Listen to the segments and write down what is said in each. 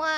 ว่า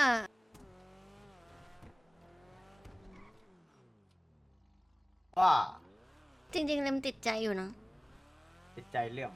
ว่าจริงๆเลมติดใจอยู่นะติดใจเรื่อง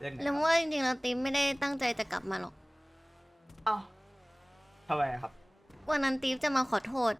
เรื่องไหนเลมครับว่าจริงๆแล้วติ๊มไม่ได้ตั้งใจจะกลับมาหรอกเอ้าทำไมครับ วันนั้นติ๊มจะมาขอโทษ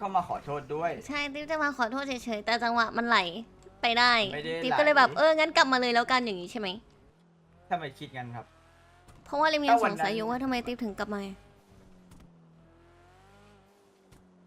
ก็มาขอโทษด้วย ใช่ติ๊มจะมาขอโทษเฉยๆแต่จังหวะมันไหลไปได้ไม่ได้ติ๊มก็เลยแบบไหล เอองั้นกลับมาเลยแล้วกันอย่างนี้ใช่ไหม ถ้าไม่คิดกันครับ เพราะว่าเลมยังถ้าวัสนงสัยนั้นอยู่ว่าทำไมติ๊มถึงกลับมา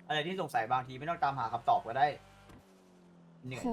อะไรที่สงสัยบางทีไม่ต้องตามหาคำตอบก็ได้เหนื่อยโห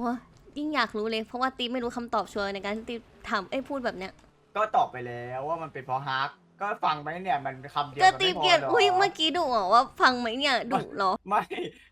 ยิ่งอยากรู้เลย เพราะว่าติ๊มไม่รู้คำตอบชัวร์ในการที่ติ๊มถามไอ้ยพูดแบบเนี้ย ก็ตอบไปแล้วว่ามันเป็นเพราะฮักก็ฟังไปเนี่ยมันคำเดียวก็มันติ๊ไม่มพอเกลียดหรออุ้ยเมื่อกี้ดุเหรอว่าฟังไหมเนี่ยดุเหรอ ไม่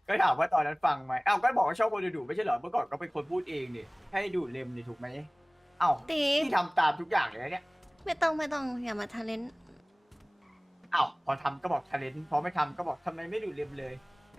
ก็ถามว่าตอนนั้นฟังไหมอ้าวก็บอกว่าชอบคนดุๆไม่ใช่เหรอเมื่อก่อนก็เป็นคนพูดเองนี่ให้ดูเล็มนี่ถูกไหม อ้าวติ๊มที่ทำตามทุกอย่างเลยนะเนี่ยไม่ต้องไม่ต้องอย่ามาทะเลนอ้าวพอทำก็บอกทะเลนพอไม่ทำก็บอกทำไมไม่ดูเล็มเลย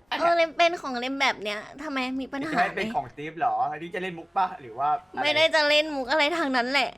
เออเลมเป็นของเลมแบบเนี้ยทำไมมีปัญจะหาให้ไหมเป็นของสตีฟเหรอ อันนี้จะเล่นมุกป่ะหรือว่าอะรไม่ได้จะเล่นมุกอะไรทางนั้นแหละ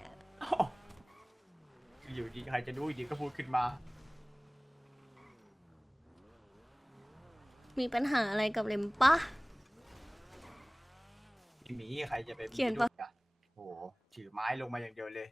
อ้าวอยู่ดีใครจะรู้อยู่ดีก็พูดขึ้นมา มีปัญหาอะไรกับเลมปะหมีใครจะไปเขียนปะ รู้จักโอ้โหถือไม้ลงมาอย่างเดียวเลย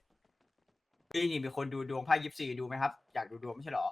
พี่นี่มีคนดูดวงไพ่ยิปซีดูไหมครับ อยากดูดวงไม่ใช่เหรอ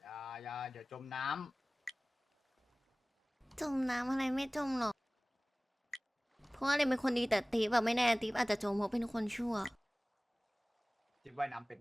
อย่าอย่าเดี๋ยวจมน้ำ จมน้ำอะไรไม่จมหรอก เพราะว่าเลมเป็นคนดีแต่ตีแบบไม่แน่ตีอาจจะจมเพราะเป็นคนชั่วคิดว่ายน้ำเป็น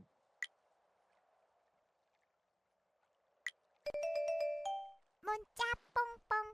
มุนจับปงปง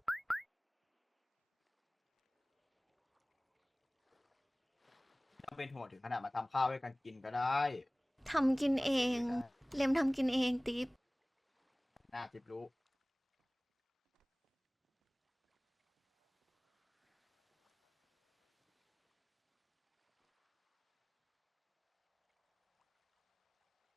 ต้องเป็นห่วงถึงขนาดมาทำข้าวให้กันกินก็ได้ทำกินเองเลมทำกินเองตีน่าทิบรู้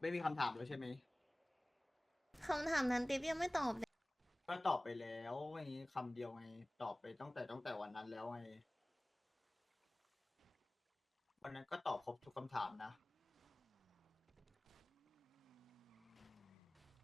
ไม่มีคำถามแล้วใช่ไหมคำถามนั้นตียังไม่ตอบเลยก็ตอบไปแล้วไงคำเดียวไง ตอบไปตั้งแต่ตั้งแต่วันนั้นแล้วไงวันนั้นก็ตอบครบทุกคำถามนะ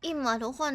อิ่มเหรอทุกคน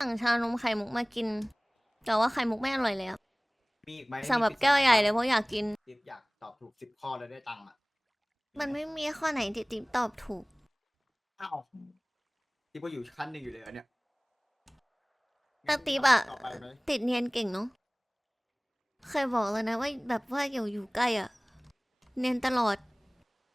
สั่งชานมไข่มุกมากิน แต่ว่าไข่มุกไม่อร่อยเลยอะ มีอีกไหมสั่งแบบแก้วใหญ่เลยเพราะอยากกิน ติ๊บอยากตอบถูกสิบข้อแล้วได้ตังค์อะมันไม่มีข้อไหนที่ติ๊บตอบถูก อ้าวติ๊บก็อยู่ขั้นหนึ่งอยู่เลยเหรอเนี่ยแต่ติ๊บอะ ต่อไปไหมติดเนียนเก่งเนาะเคยบอกแล้วนะว่าแบบว่าอยู่อยู่ใกล้อะเนียนตลอด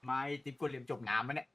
ไม่ติ๊บควรเรียนจบน้ำมะเนี่ย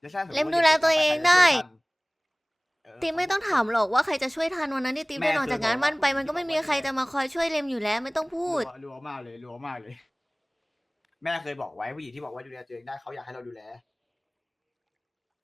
แล้วถ้าสติเรียนว่าดูแลตัวเองได้เออติ๊บ ไม่ต้องถามหรอกว่าใครจะช่วยทันวันนั้นที่ติ๊บแม่เดินออกจากงานเคยบอกบ้านไปว่ามันก็ไม่มีบอกว่าใครจะมาคอยช่วยเลมอยู่แล้ว ไม่ต้องพูดรัวรัวมากเลยรัวมากเลย แม่เคยบอกไว้ผู้หญิงที่บอกว่าดูแลตัวเองได้เขาอยากให้เราดูแล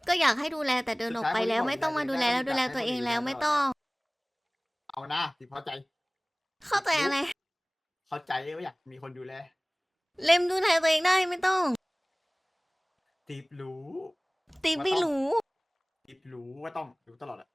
ก็อยากให้ดูแลแต่เดินออกไปแล้ว ไม่ต้องมาดูแลแล้วดูแลตัวเองแล้วไม่ต้อง เอานะติ๊บเข้าใจ เข้าใจอะไร เข้าใจว่าอยากมีคนดูแล เลมดูแลตัวเองได้ไม่ต้องติ๊บรู้ติ๊บไม่รู้ ติ๊บรู้ว่าต้องรู้ตลอดอะ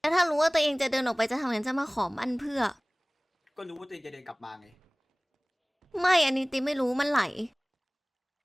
แล้วถ้ารู้ว่าตัวเองจะเดินออกไปจะทำงั้นจะมาขอมันเพื่อ ก็รู้ว่าตัวเองจะเดินกลับมาไง ไม่อันนี้ติ๊บไม่รู้มันไหล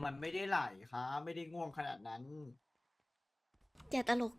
มันไม่ได้ไหลครับ ไม่ได้ง่วงขนาดนั้น อย่าตลก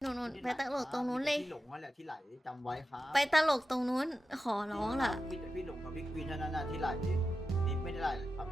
โน่นๆไปตลกตรงนู้นเลยมีแต่พี่หลงนั่นแหละที่ไหลจำไว้ครับไปตลกตรงนู้นขอร้องล่ะมีแต่พี่หลงกับพี่กวินเท่านั้นนะที่ไหลติ๊บไม่ได้ไหลเลยครับ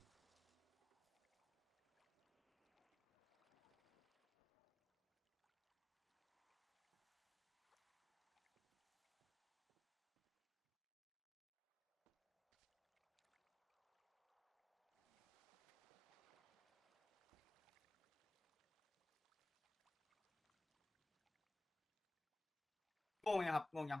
งงยังครับงงยัง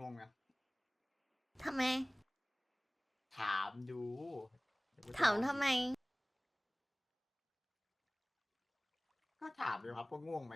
งงยังทำไม ถามดูเดี๋ยวกูจะถามบอกทำไม ก็ถามอยู่ครับว่าง่วงไหม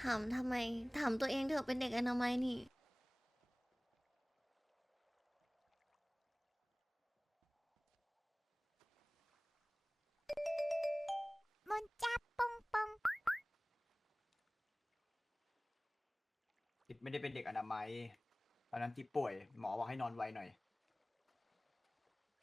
ถามทำไม ถามตัวเองเถอะเป็นเด็กอนามัยนี่ มุนจับปุงปุง ทิป ไม่ได้เป็นเด็กอนามัยตอนนั้นทิปป่วยหมอบอกให้นอนไวหน่อย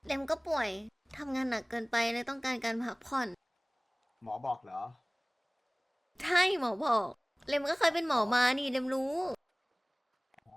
เลมก็ป่วยทำงานหนักเกินไปเลยต้องการการพักผ่อน หมอบอกเหรอ ใช่หมอบอก เลมก็เคยเป็นหมอมานี่เลมรู้ อ๋อ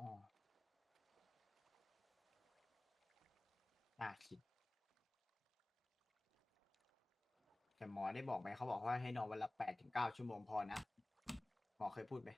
น่าคิด แต่หมอได้บอกไหมเขาบอกว่าให้นอนวันละแปดถึงเก้าชั่วโมงพอนะ หมอเคยพูดไหม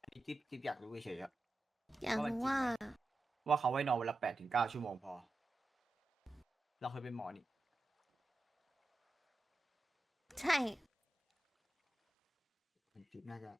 อันนี้ จิ๊บจิ๊บอยากรู้เฉยๆอะอยากว่ามันรู้จริงว่าไหมว่าเขาไว้นอนวันละแปดถึงเก้าชั่วโมงพอ เราเคยเป็นหมอนี่ ใช่จิ๊บน่าจะ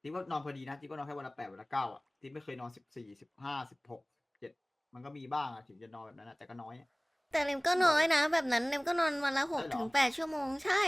จิ๊บว่านอนพอดีนะจิ๊บก็นอนแค่วันละแปดวันละเก้าอะจิ๊บไม่เคยนอนสิบสี่สิบห้าสิบหกเจ็ดมันก็มีบ้างอะถึงจะนอนแบบนั้นอะแต่ก็น้อยอะแต่เลมก็น้อยนะ แบบนั้นเลมก็นอนวันละหกใช่เหรอถึงแปดชั่วโมงใช่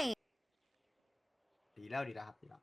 ดีแล้วดีแล้วครับดีแล้ว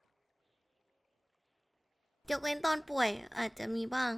ยกเว้นตอนป่วย อาจจะมีบ้าง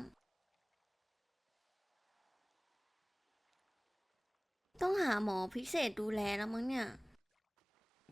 ต้องหาหมอพิเศษดูแลแล้วมั้งเนี่ย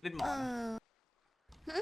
เป็นหมอเอนะอ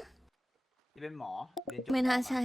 จิ๊บเป็นหมอเรียนจบไม่น่าหอใช่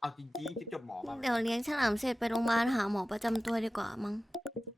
เอาจริงๆจิ๊บจบหมอมาเดี๋ยวเลี้ยงฉลามเสร็จไปโรงพยาบาลหาหมอประจำตัวดีกว่ามั้ง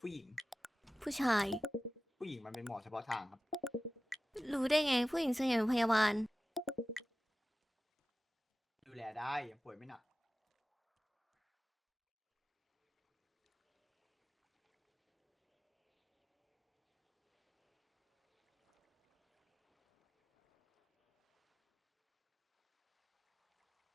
ผู้หญิง ผู้ชาย ผู้หญิงมันเป็นหมอเฉพาะทางครับ รู้ได้ไงผู้หญิงส่วนใหญ่เป็นพยาบาล ดูแลได้ยังป่วยไม่หนัก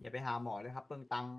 อย่าไปหาหมอเลยครับเปลืองตังค์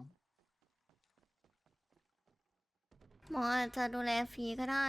หมออาจจะดูแลฟรีก็ได้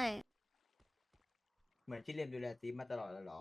เหมือนที่เรียนดูแลจีบมาตลอดเลยเหรอ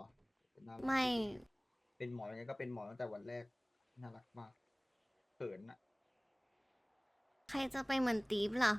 น่ารักไม่จริงๆ เป็นหมอยังไงก็เป็นหมอตั้งแต่วันแรก น่ารักมากเขินอะใครจะไปเหมือนตีฟล่ะ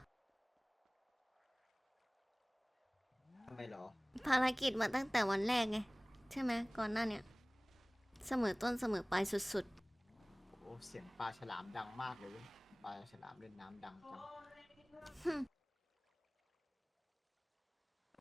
ทำไมเหรอ ภารกิจมาตั้งแต่วันแรกไง ใช่ไหมก่อนหน้าเนี่ย เสมอต้นเสมอปลายสุดโอ้เสียงปลาฉลามดังมากเลยเว้ยปลาฉลามเล่นน้ำดังจังๆฮึ่ม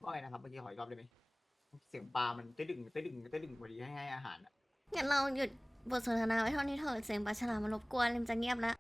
ว่าไงนะครับเมื่อกี้ขออีกรอบได้ไหมเสียงปลามันตึ้ดึงตึ้ดึงตึ้ดึงพอดีให้ให้อาหารอะ งั้นเราหยุดบทสนทนาไว้เท่านี้เถอะเสียงปลาฉลามมารบกวนเลมจะเงียบแล้ว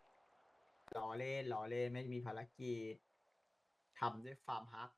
ล้อเล่นล้อเล่นไม่มีภารกิจทำด้วยฟาร์มฮัก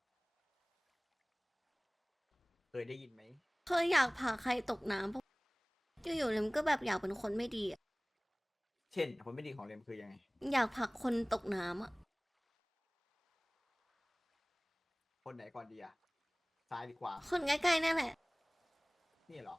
เคยได้ยินไหม เคยอยากพาใครตกน้ำเพราะอยู่ๆเลมก็แบบอยากเป็นคนไม่ดีอะเช่นคนไม่ดีของเรมคือยังไง อยากผลักคนตกน้ำอะคนไหนก่อนดีอะซ้ายดีกว่าคนใกล้ๆนั่นแหละ นี่เหรอ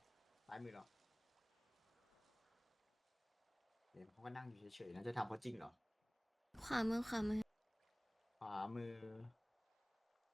ซ้ายมือเหรอ เดี๋ยวเขาก็นั่งอยู่เฉยๆนะจะทำเขาจริงเหรอ ขวามือขวามือขวามือ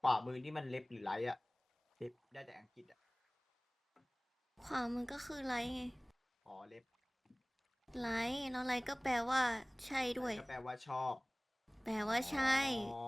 ขวามือนี่มันเล็บหรือไรอะเล็บได้แต่อังกฤษอะขวามือก็คือไลท์ไงอ๋อเล็บไลท์แล้วไลท์ก็แปลว่า ใช่ด้วย ก็แปลว่าชอบแปลว่าใช่ อ๋อ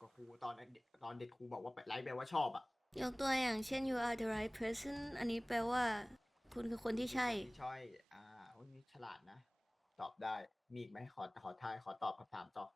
ก็ครูตอนเด็กตอนเด็กครูบอกว่าไลค์แปลว่าชอบอะยกตัวอย่างเช่น you are the right person อันนี้แปลว่า คุณคือคนที่ใช่ที่ช่ อยอ่าโอ้ยนี่ฉลาดนะ ตอบได้ มีอีกไหมขอขอทายขอตอบคำถามต่อ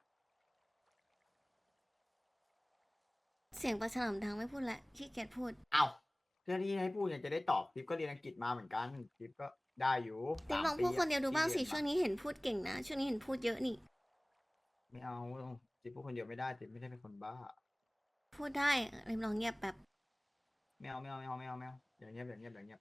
เสียงปลาฉลามดังไม่พูดละขี้เกียจพูด เอ้าเรื่องที่ให้พูดเนี่ยจะได้ตอบทิปก็เรียนอังกฤษมาเหมือนกันทิปก็ได้อยู่ติ๊กสามลองพูดปีะคนเดียวดูบ้างสิที่ช่วงเรียนี้เห็นพูดเก่งนะ ช่วงนี้เห็นพูดเยอะนี่มาไม่เอาทิปพูดคนเดียวไม่ได้ทิปไม่ได้เป็นคนบ้า พูดได้เรมลองเงียบแบบไม่เอาไม่เอาไม่เอาไม่เอาไม่เอาอย่างเงียบอย่างเงียบอย่างเงียบ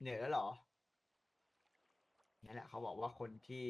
เหนื่อยแล้วเหรอ นี่แหละเขาบอกว่าคนที่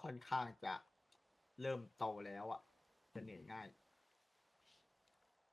ค่อนข้างจะเริ่มโตแล้วอะ จะเหนื่อยง่าย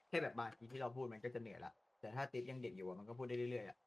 แค่แบบบางทีที่เราพูดมันก็จะเหนื่อยละแต่ถ้าติ๊บยังเด็กอยู่อะมันก็พูดได้เรื่อยๆอะ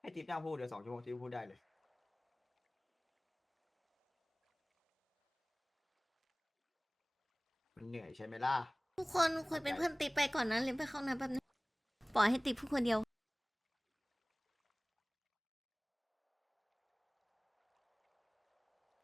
ให้ติ๊บนั่งพูดเดี๋ยวสองชั่วโมงติ๊บพูดได้เลยมันเหนื่อยใช่ไหมล่ะ ทุกคนคุยเป็นเพื่อนติ๊บไปก่อนนะเลี้ยงไปเข้าน้ำแป๊บนึงปล่อยให้ติ๊บพูดคนเดียว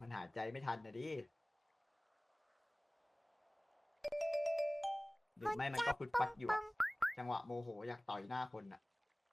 มัน หายใจไม่ทันนะดิหรือไม่มันก็ฟึดฟัดอยู่อะจังหวะโมโหอยากต่อยหน้าคนน่ะ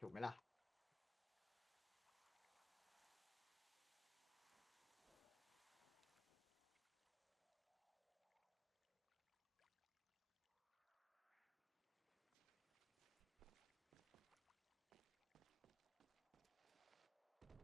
ถูกไหมล่ะ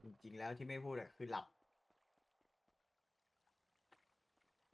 จริงๆแล้วที่ไม่พูดอะคือหลับ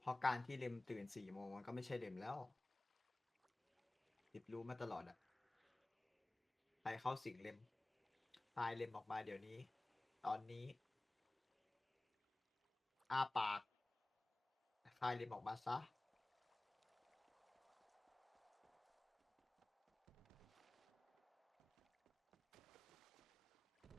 เพ ราะการที่เลมตื่นสี่โมงมันก็ไม่ใช่เลมแล้วติดรู้มาตลอดอะใครเข้าสิงเลมตายเลมออกมาเดี๋ยวนี้ ตอนนี้ อาปากคายเลมออกมาซะ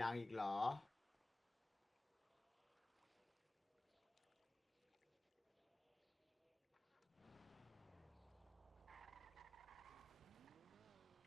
ยังอีกเหรอ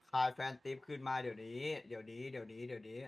คายแฟนติปขึ้นมาเดี๋ยวนี้ เดี๋ยวนี้ เดี๋ยวนี้ เดี๋ยวนี้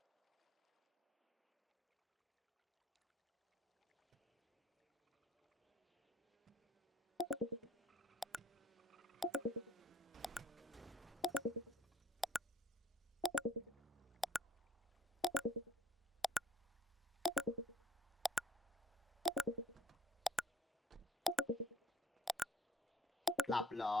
หลับเหรอ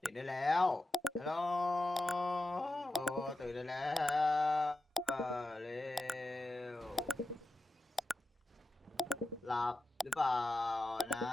ตื่นได้แล้วฮัลโหลโอ้ตื่นได้แล้วเออเร็วหลับหรือเปล่านะ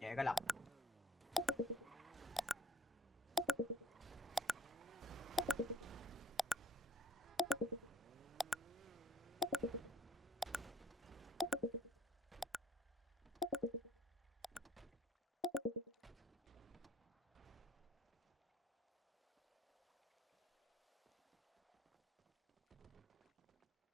แกก็หลับ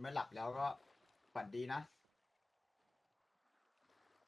อะแล้วไม่หลับแล้วก็ฝันดีนะ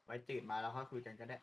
ไว้ตื่นมาแล้วค่อยคุยกันก็ได้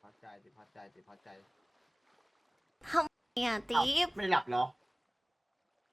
พอใจติพอใจติพอใจเนี่ยเอ้าติ๊บ ไม่ได้หลับเหรอ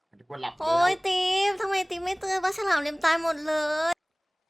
มันจะกว่าหลับโอ้ยแล้วติ๊บทำไมติ๊บไม่เตือนว่าฉลามเลี้ยมตายหมดเลย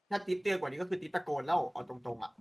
ถ้าติ๊บเตือนกว่านี้ก็คือติ๊บตะโกนแล้วเอาตรงๆอะ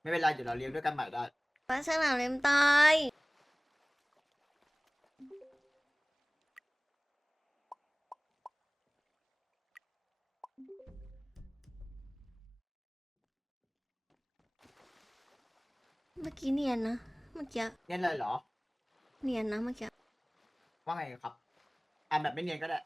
ไม่เป็นไรเดี๋ยวเราเลี้ยงด้วยกันใหม่ได้ว่าฉลามเลี้ยมตาย เมื่อกี้เนียนนะ เมื่อกี้เนียนเลยเหรอ เนียนนะเมื่อกี้ ว่าไงครับ อ่านแบบไม่เนียนก็ได้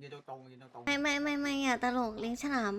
ยืนตรงๆยืนตรงไม่ไม่ไม่ไม่อย่าตลกเลี้ยงฉลาม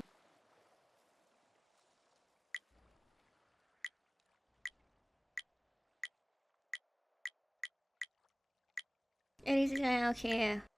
เอลิซโอเค ๆ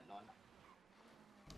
ดร้อนอะ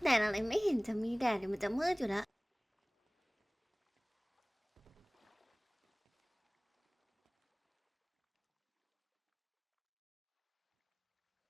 แดดอะไรไม่เห็นจะมีแดดเดี๋ยวมันจะมืดอยู่แล้ว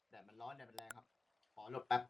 แดดมันร้อนแดดมันแรงครับ ขอหลบแป๊บ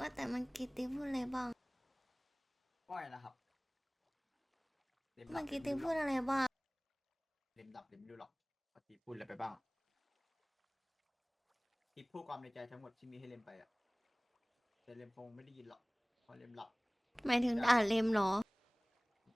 ว่าแต่มันกิติพูดอะไรบ้างก้อยนะครับเล็มเมื่ดัอบกี้เล็ติมพูดูดหรอกอะไรบ้างเล็มดับเล็มดูหรอกปกติพูดอะไรไปบ้างที่พูดความในใจทั้งหมดที่มีให้เล็มไปอะแต่เล็มคงไม่ได้ยินหรอกเพราะเล็มหลับหมายถึงด่าเลมเหรอ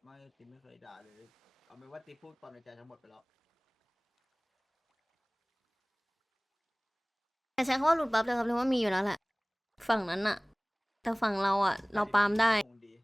ไม่ติมไม่เคยด่าเลยเอาเป็นว่าติมพูดความในใจทั้งหมดไปแล้วแต่ใช้คำว่าหลุดบัฟเลยครับเรียกว่ามีอยู่แล้วแหละ ฝั่งนั้นอะ แต่ฝั่งเราอะเราปาล์มได้คงดี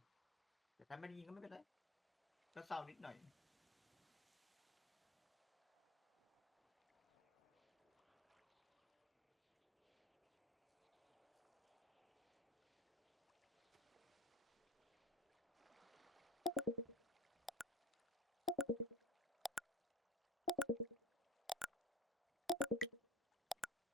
แต่ถ้าไม่ได้ยินก็ไม่เป็นไรก็เศร้านิดหน่อย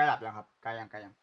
ใกล้หลับยังครับใกล้ยังใกล้ยัง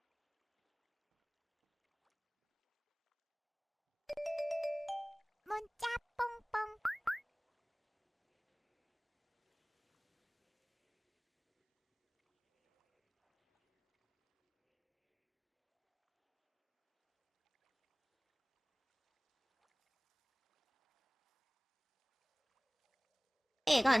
เอ๋ก่อน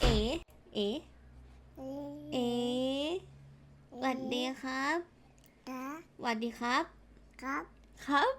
เอ๋เอ๋เอ๋สวัสดีครับกะสวัสดีครับ ครับ ครับ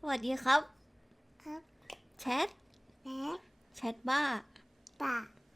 สวัสดีครับ ครับแชทแม่แชทบ้าป่า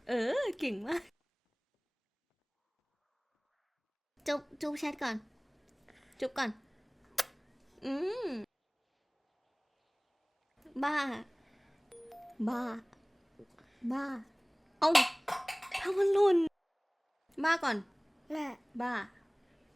เออ เก่งมาก จุบจุบแชทก่อน จุบก่อน อืม บ้า บ้า บ้า เอาทำมันหลุนบ้าก่อนเละบ้า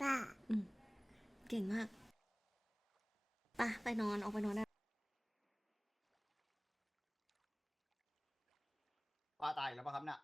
ป่าเก่งมากไปะไปนอน ออกไปนอนได้ว่าตายอีกแล้วปะครับน่ะ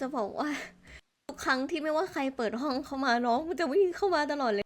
จะบอกว่า ทุกครั้งที่ไม่ว่าใครเปิดห้องเข้ามาน้องมันจะวิ่งเข้ามาตลอดเลย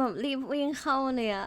แบบรีบวิ่งเข้าเลยอะ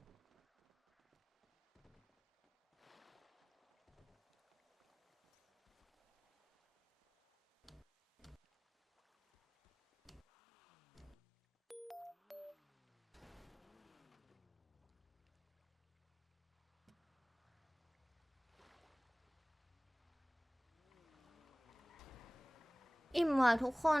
อิ่มว่ะทุกคน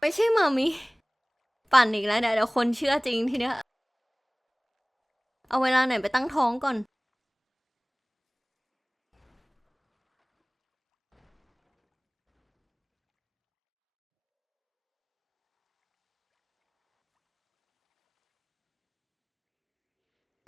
ไม่ใช่มามิ ปั่นอีกแล้วเนี่ยเดี๋ยวคนเชื่อจริงทีเนี้ย เอาเวลาไหนไปตั้งท้องก่อน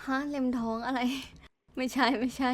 ฮะเล็มท้องอะไร ไม่ใช่ไม่ใช่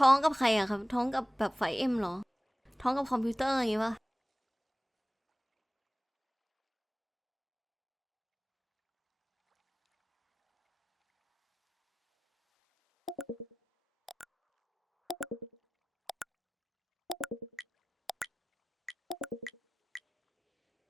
ท้องกับใครอะครับ ท้องกับแบบไฟเอ็มเหรอ ท้องกับคอมพิวเตอร์อย่างงี้ปะ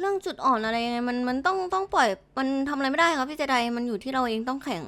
เรื่องจุดอ่อนอะไรยังไงมันมันต้องต้องปล่อยมันทำอะไรไม่ได้ครับพี่เจไดมันอยู่ที่เราเองต้องแข่ง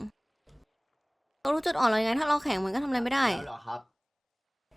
เรารู้จุดอ่อนเรายังไง ถ้าเราแข่งมันก็ทำอะไรไม่ได้ แล้วเหรอครับ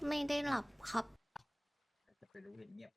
ไม่ได้หลับครับ จะไปรู้เห็นเงียบ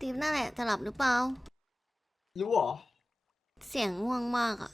ตีฟนั่นแหละจะหลับหรือเปล่า รู้เหรอเสียงง่วงมากอะ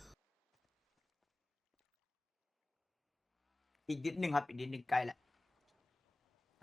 อีกนิดนึงครับอีกนิดนึงใกล้แหละ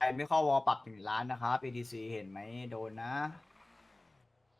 ใครไม่เข้าวอลปรับถึงล้านนะครับ ADC เห็นไหมโดนนะ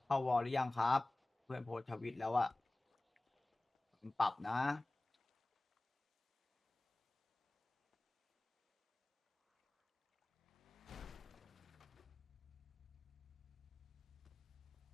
เข้าวอลหรือยังครับ เพื่อนโพสต์ทวิตแล้วอะมันปรับนะ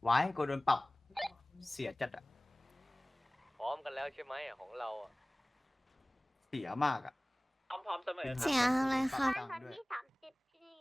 ไว้กูโดนปรับเสียจัดอะพร้อมกันแล้วใช่ไหมอะของเราอะเสียมากอะพร้อมพร้อมเสมอเสียอะไรครับปตังค์ด้วยที่สามสิบที่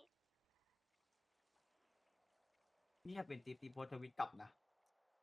นี่ถ้าเป็นตีตีโพสต์ทวิตกลับนะ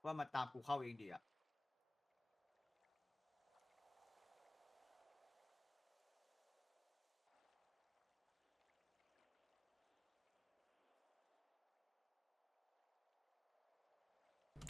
ว่ามาตามกูเข้าเองดีอะ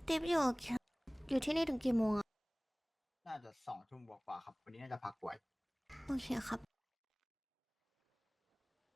ตีฟอยู่อยู่ที่นี่ถึงกี่โมงอะน่าจะสองทุ่มกว่าๆครับ วันนี้น่าจะพักไว้โอเคครับ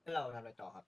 แล้วเราทำอะไรต่อครับ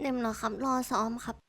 เต็มเหรอครับ รอซ้อมครับ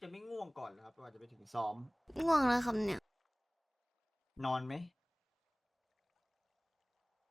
จะไม่ง่วงก่อนเหรอครับกว่าจะไปถึงซ้อม ง่วงแล้วครับเนี่ย นอนไหม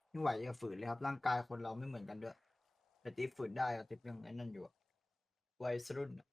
ไม่ไหวอย่าฝืนเลยครับ ร่างกายคนเราไม่เหมือนกันด้วยแต่ติ๊บฝืนได้อะติ๊บยังไอ้นั่นอยู่อะวัยรุ่นอะ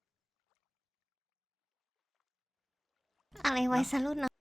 อะไรวัยรุ่นนะ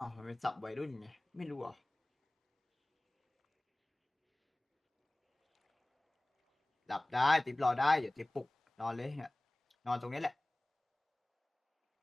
อ๋อมันเป็นศัพท์วัยรุ่นไงไม่รู้เหรอะหลับได้ติ๊บรอได้เดี๋ยวติ๊บปลุกนอนเลยเนี่ยนอนตรงนี้แหละ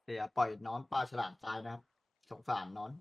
แต่อย่าปล่อยนอนปลาฉลามตายนะครับ สงสารนอน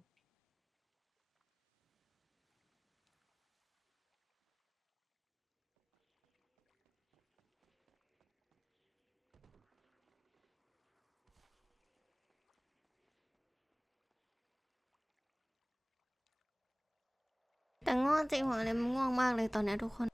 แต่ง่วงจริงหัวเลยมันง่วงมากเลยตอนเนี้ยทุกคน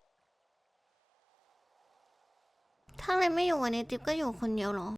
ถ้าเลยไม่อยู่วันนี้ติ๊บก็อยู่คนเดียวเหรอ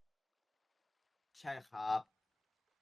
ใช่ครับ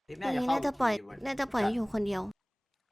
ติ๊บวันน่าจะนี้เข้าน่าจะปล่อยทีวันน่าจะปล่อยให้จัดอยู่คนเดียว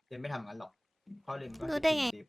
เรียนไม่ทำงั้นหรอกเพราะเรียนก็รู้ได้ไง คิถึติ๊บ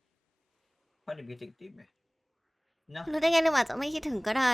เพราะเรียนคิดถึงติ๊บไงนะรู้ได้ไงเลยอาจจะไม่คิดถึงก็ได้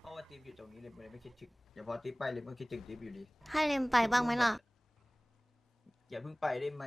เพราะว่าติ๊บอยู่ตรงนี้เลยเลยไม่คิดถึงเดี๋ยวพอติ๊บไปเลยก็คิดถึงติ๊บอยู่ดี ให้เลมไปบ้างไหมล่ะ อย่าเพิ่งไปได้ไหม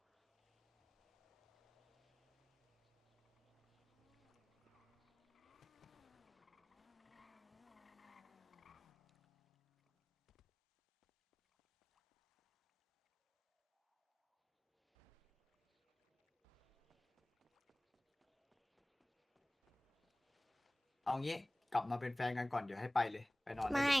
เอางี้กลับมาเป็นแฟนกันก่อนเดี๋ยวให้ไปเลย ไปนอนได้ไม่เลย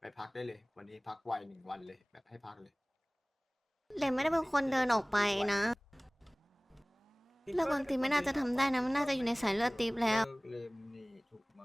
ไปพักได้เลย วันนี้พักไวหนึ่งวันเลยแบบให้พักเลย เลมไม่ได้เป็นคนเดินออกไปนะเรื่องบางทีไม่น่าจะทำได้นะมันน่าจะอยู่ในสายเลือดติ๊บแล้ว เลิกเล่มนี่ถูกไหม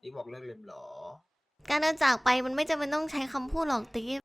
ติ๊บบอกเลิกเล่มเหรอ การเดินจากไปมันไม่จำเป็นต้องใช้คำพูดหรอกติ๊บ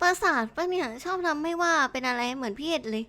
ประสาทปะเนี่ยชอบทำให้ว่าเป็นอะไรเหมือนพี่เอ็ดเลย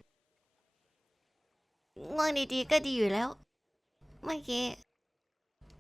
ง่วงดีๆก็ดีอยู่แล้ว เมื่อกี้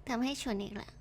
ทำให้ชวนอีกแล้ว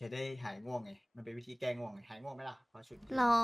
จะได้หายง่วงไง มันเป็นวิธีแก้ง่วงไงหายง่วงไหมล่ะพอชุดรอ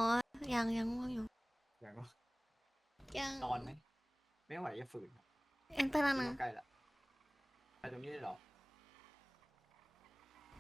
ยังยังง่วงอยู่อย่างก็ยังนอนไหมไม่ไหวจะฝืนเอ็นไปแล้วคิดนะว่าใกล้ละไปตรงนี้ได้เหรอ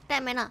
ได้ไหมล่ะ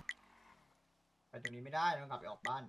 ไปตรงนี้ไม่ได้ต้องกลับไปออกบ้าน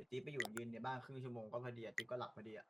ดี๋ยวติ๊บไปอยู่ยืนในบ้านครึ่งชั่วโมงก็พอดีอะติ๊บก็หลับพอดีอะ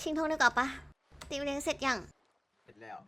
ชิงทงดีกว่าปะตีมเลี้ยงเสร็จยังเสร็จแล้ว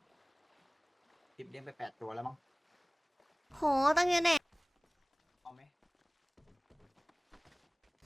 ติ๊บเลี้ยงไปแปดตัวแล้วมั้งโหตั้งเยอะแน่เอาไหม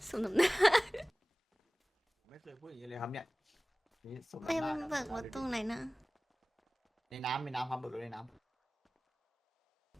สมน้ำหน้าผมไม่เคยพูดอย่างนี้เลยครับเนี่ยนี่สมเอ้ยน้ำหมันน้าเบิกรอาถดูดิตรงไหนนะ ในน้ำมีน้ำครับเบิกรถในน้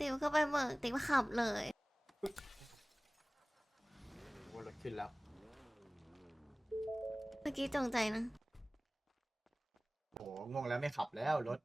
ติวก็ไปเบิกติวขับเลยำโอ้รถขึ้นแล้ว เมื่อกี้จงใจนะโอ้ง่วงแล้วไม่ขับแล้วรถ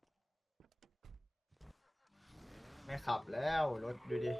ไม่ขับแล้วรถดูดิ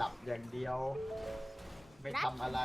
ดับอย่างเดียว ไม่ทำอะไร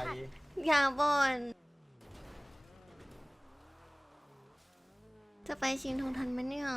อย่าบ่นจะไปชิงทงทันไหมเนี่ย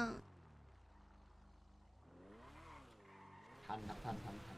ทันครับทันทันทัน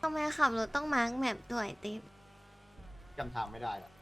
ทำไมขับรถต้องมาร์กแมปด้วยติ๊บจำทางไม่ได้อะ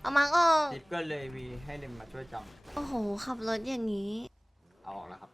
เอามาร์กออกทิปก็เลยมีให้เลมมาช่วยจโอ้โห ขับรถอย่างนี้ำเอาออกแล้วครับ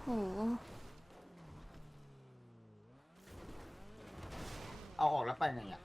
โหเอาออกแล้วไปไงอะ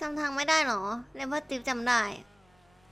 จำทางไม่ได้เหรอเรียกว่าติ๊บจำได้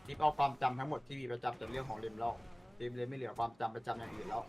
ทิปเอาความจำทั้งหมดที่มีประจำแต่เรื่องของเลมแล้วเลมเลยไม่เหลือความจำประจำอย่างอื่นแล้ว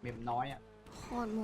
เมมน้อยอะโคตรโม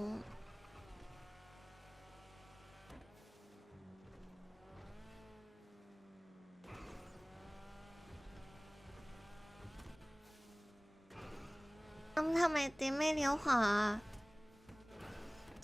ทำไมติ๊บไม่เลี้ยวขวา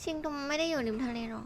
ชิงตุมไม่ได้อยู่ริมทะเลหรอ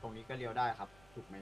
ตรงนี้ก็เลี้ยวได้ครับ ถูกไหม